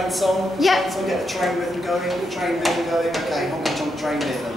train song? Yeah. So get the train rhythm going, the train rhythm going. Okay, honky tonk train rhythm.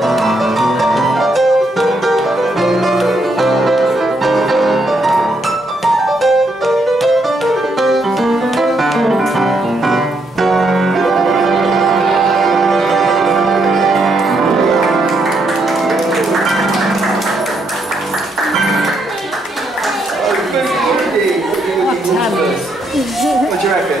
What do you reckon?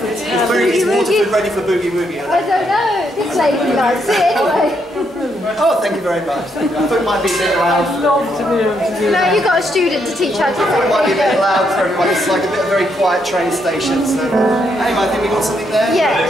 Is boogie, is Waterford ready for boogie woogie? I don't know. This lady likes it anyway. Oh, thank you very much. Thank you. I thought it might be a bit loud. love to be able to do No, you got a student to teach how to do It might be a bit loud for everyone. It's like a bit of a very quiet train station. So, anyway, I think we got something there. Yeah.